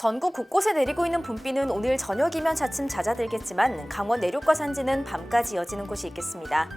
전국 곳곳에 내리고 있는 봄비는 오늘 저녁이면 차츰 잦아들겠지만 강원 내륙과 산지는 밤까지 이어지는 곳이 있겠습니다.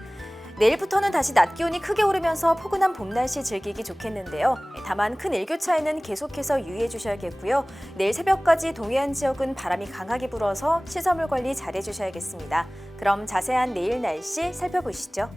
내일부터는 다시 낮 기온이 크게 오르면서 포근한 봄 날씨 즐기기 좋겠는데요. 다만 큰 일교차에는 계속해서 유의해 주셔야겠고요. 내일 새벽까지 동해안 지역은 바람이 강하게 불어서 시설물 관리 잘해 주셔야겠습니다. 그럼 자세한 내일 날씨 살펴보시죠.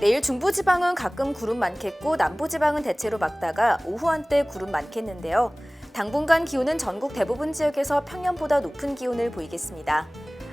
내일 중부지방은 가끔 구름 많겠고 남부지방은 대체로 맑다가 오후 한때 구름 많겠는데요. 당분간 기온은 전국 대부분 지역에서 평년보다 높은 기온을 보이겠습니다.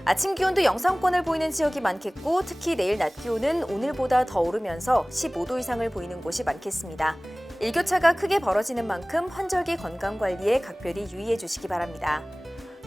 아침 기온도 영상권을 보이는 지역이 많겠고 특히 내일 낮 기온은 오늘보다 더 오르면서 15도 이상을 보이는 곳이 많겠습니다. 일교차가 크게 벌어지는 만큼 환절기 건강 관리에 각별히 유의해 주시기 바랍니다.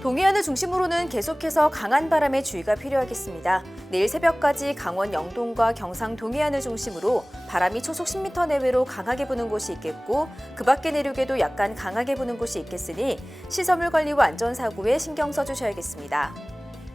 동해안을 중심으로는 계속해서 강한 바람에 주의가 필요하겠습니다. 내일 새벽까지 강원 영동과 경상 동해안을 중심으로 바람이 초속 10m 내외로 강하게 부는 곳이 있겠고 그 밖의 내륙에도 약간 강하게 부는 곳이 있겠으니 시설물 관리와 안전사고에 신경 써주셔야겠습니다.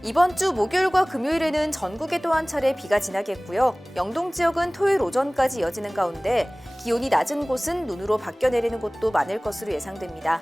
이번 주 목요일과 금요일에는 전국에 또 한 차례 비가 지나겠고요. 영동 지역은 토요일 오전까지 이어지는 가운데 기온이 낮은 곳은 눈으로 바뀌어 내리는 곳도 많을 것으로 예상됩니다.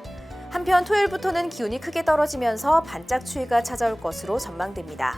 한편 토요일부터는 기온이 크게 떨어지면서 반짝 추위가 찾아올 것으로 전망됩니다.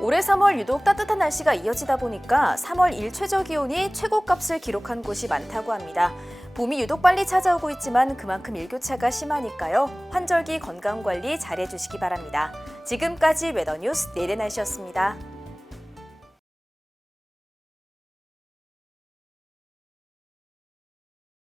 올해 3월 유독 따뜻한 날씨가 이어지다 보니까 3월 일 최저 기온이 최고값을 기록한 곳이 많다고 합니다. 봄이 유독 빨리 찾아오고 있지만 그만큼 일교차가 심하니까요. 환절기 건강 관리 잘해 주시기 바랍니다. 지금까지 웨더뉴스 내일의 날씨였습니다.